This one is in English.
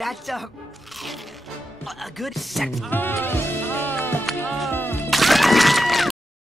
That's a... a good sex... Hmm.